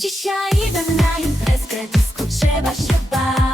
Dzisiaj idę na imprezkę, disco trzeba się bawić,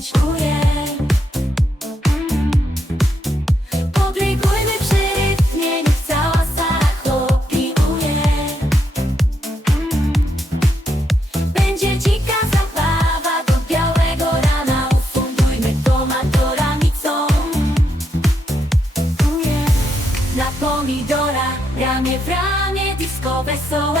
pomidora, ramię w ramię, disco wesołe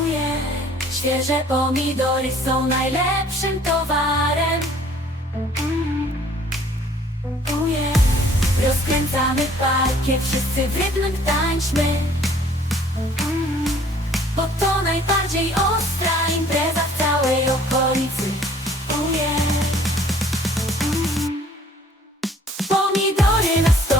Uje. Świeże pomidory są najlepszym towarem Uje. Rozkręcamy parkiet, wszyscy w rytm tańczmy